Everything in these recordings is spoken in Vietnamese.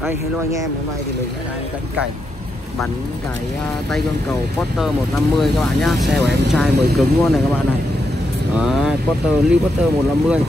đây hello anh em hôm nay thì mình đang cận cảnh bắn cái à, tay gương cầu Potter 150 các bạn nhá. Xe của em trai mới cứng luôn này các bạn này. Đó, Potter Lee Potter 150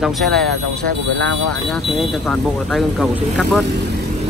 dòng xe này là dòng xe của Việt Nam các bạn nhá. Thế nên toàn bộ là tay gương cầu sẽ cắt bớt.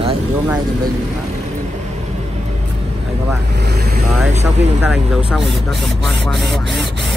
Đấy thì hôm nay thì mình đây các bạn. Đấy sau khi chúng ta đánh dấu xong thì chúng ta cầm quan quan đây các bạn nhé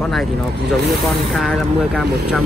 con này thì nó cũng giống như con K50 K100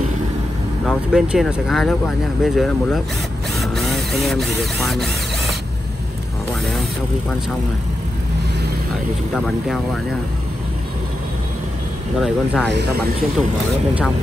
nó bên trên nó sẽ có hai lớp các bạn nhá. Bên dưới là một lớp anh em thì được quan Đó, các bạn thấy không? Sau khi quan xong này. Đấy, thì chúng ta bắn keo các bạn nhá. Do này con dài thì ta bắn xuyên thủng vào lớp bên trong.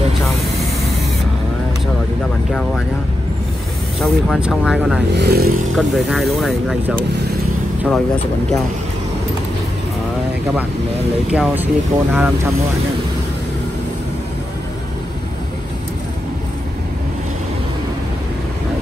Bên trong. Đó, sau đó chúng ta bắn keo các bạn nhé sau khi khoan xong hai con này cân về hai lỗ này lành dấu. Sau đó chúng ta sẽ bắn keo. Đấy, các bạn lấy keo silicon A500 các bạn nhé.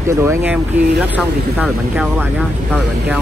Tuyệt đối anh em khi lắp xong thì chúng ta phải bắn keo các bạn nhá. Chúng ta phải bắn keo.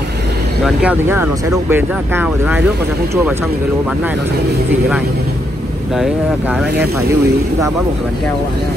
Để bắn keo thứ nhất là nó sẽ độ bền rất là cao và thứ hai nước nó sẽ không trôi vào trong những cái lỗ bắn này nó sẽ không bị gì cái này. Đấy cái mà anh em phải lưu ý. Chúng ta bắt buộc phải bắn keo các bạn nhá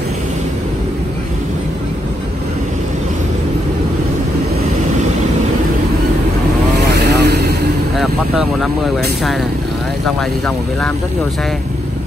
đây là Potter 150 của em trai này đấy, dòng này thì dòng của Việt Nam rất nhiều xe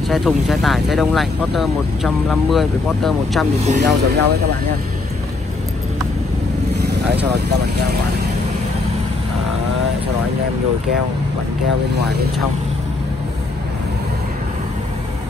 xe thùng xe tải xe đông lạnh Potter 150 với Potter 100 thì cùng nhau giống nhau đấy các bạn nhé đấy sau đó chúng ta bắn keo ngoài đấy, sau đó anh em nhồi keo bắn keo bên ngoài bên trong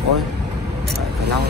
ôi đấy, phải lau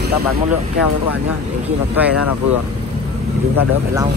chúng ta bắn một lượng keo cho các bạn nhá đến khi nó tòe ra là vừa chúng ta đỡ phải lau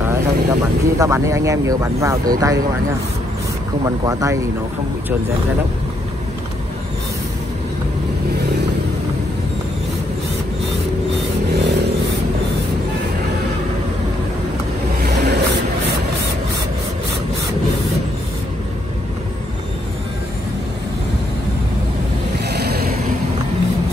Đấy, sau khi ta bắn khi ta bắn thì anh em nhớ bắn vào tới tay các bạn nha, không bắn quá tay thì nó không bị trơn rém ra đất.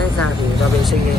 Keo ra thì ra vệ sinh đi.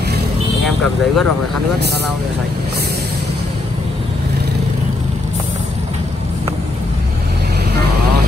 Anh em cầm giấy ướt hoặc là khăn ướt cho nó lau cho sạch.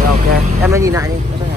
Đó ok. Em lên nhìn lại đi đấy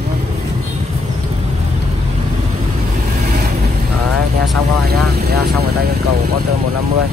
nghe xong các bạn nhá. Nghe xong ở đây yêu cầu motor 150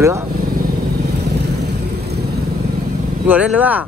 rồi nữa. Ngửa lên nữa à?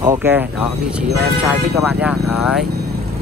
Ok đó vị trí mà em trai thích các bạn nhá. Đấy.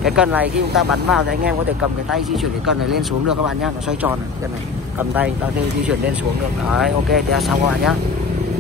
Cái cần này khi chúng ta bắn vào thì anh em có thể cầm cái tay di chuyển cái cần này lên xuống được các bạn nhá. Nó xoay tròn này cần này. Cầm tay ta thể di chuyển lên xuống được. Đấy ok thì xong các bạn nhá.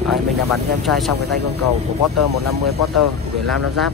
Đấy, mình đã bắn em trai xong cái tay con cầu của Potter 150 Potter của Việt Nam Lắp Ráp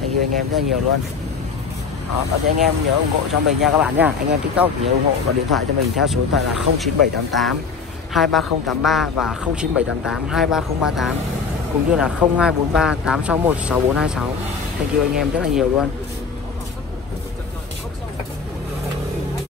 thank you anh em rất là nhiều luôn. Đó, có thể anh em nhớ ủng hộ cho mình nha các bạn nha. anh em tiktok nhớ ủng hộ và điện thoại cho mình theo số điện thoại là 09788 23083 và 09788 23038 cũng như là 0243 861 6426 thank you anh em rất là nhiều luôn.